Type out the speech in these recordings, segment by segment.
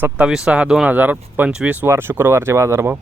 सत्तावीस सहा दोन हजार पंचवीस वार शुक्रवारचे बाजारभाव.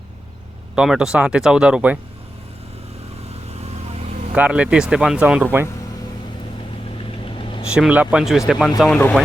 टोमॅटो सहा ते चौदा रुपये. कारले तीस ते पंचावन्न रुपये. शिमला पंचवीस ते पंचावन्न रुपये.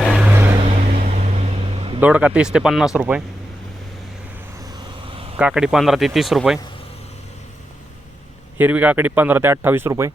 दोडका तीस ते पन्नास रुपये. काकडी पंधरा ते तीस रुपये. हिरवी काकडी पंधरा ते अठ्ठावीस रुपये.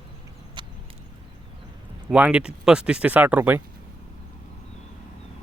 वांगी ती पस्तीस ते साठ रुपये.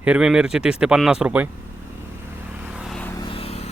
हिरवी मिरची तीस ते पन्नास रुपये.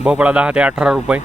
भोपळा दहा ते अठरा रुपये.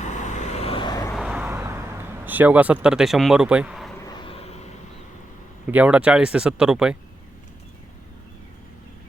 शेवगा सत्तर ते शंभर रुपये. घेवडा चाळीस ते सत्तर रुपये.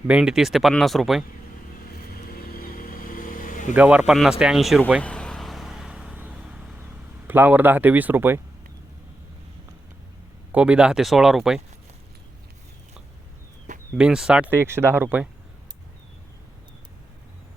भेंडी तीस ते पन्नास रुपये. गवार पन्नास ते ऐंशी रुपये. फ्लावर दहा ते वीस रुपये. कोबी दहा ते सोळा रुपये. बीन्स साठ ते एकशे दहा रुपये.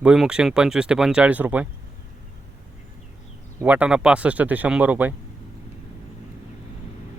भुईमुग शेंग पंचवीस ते पंचेचाळीस रुपये. वाटाणा पासष्ट ते शंभर रुपये.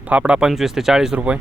फाफडा पंचवीस ते चाळीस रुपये.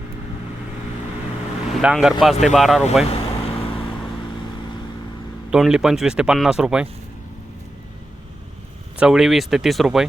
डांगर पाच ते बारा रुपये. तोंडली पंचवीस ते पन्नास रुपये. चवळी वीस ते तीस रुपये.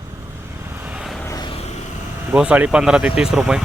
घोसाळी पंधरा ते तीस रुपये.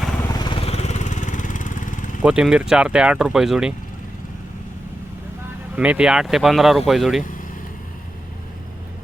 कोथिंबीर चार ते आठ रुपये जोडी. मेथी आठ ते पंधरा रुपये जोडी.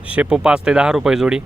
शेपू पाच ते दहा रुपये जोडी.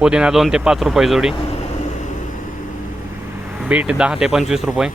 पुदिना दोन ते पाच रुपये जोडी. बीट दहा ते पंचवीस रुपये.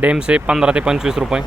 डेमसे पंधरा ते पंचवीस रुपये.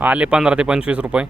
आले पंधरा ते पंचवीस रुपये.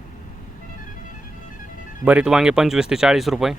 भरीत वांगे पंचवीस ते चाळीस रुपये.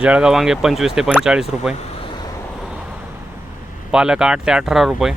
जळगाव वांगे पंचवीस ते पंचेचाळीस रुपये. पालक आठ ते अठरा रुपये.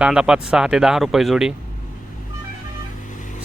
कांदा पाच सहा ते दहा रुपये जोडी.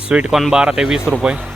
स्वीटकॉर्न बारा ते वीस रुपये.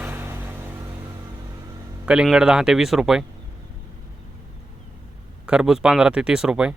कलिंगड दहा ते वीस रुपये. खरबूज पंधरा ते तीस रुपये.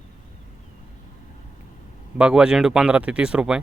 भगवा झेंडू पंधरा ते तीस रुपये.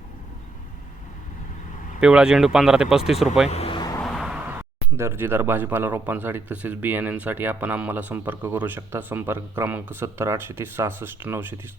पिवळा झेंडू पंधरा ते पस्तीस रुपये. दर्जेदार भाजीपाला रोपांसाठी तसेच बियाण्यांसाठी आपण आम्हाला संपर्क करू शकता. संपर्क क्रमांक सत्तर आठशे तीस सहासष्ट नऊशे तीस.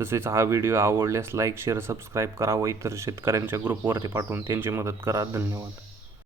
तसेच हा व्हिडिओ आवडल्यास लाईक शेअर सबस्क्राईब करा व इतर शेतकऱ्यांच्या ग्रुपवरती पाठवून त्यांची मदत करा. धन्यवाद.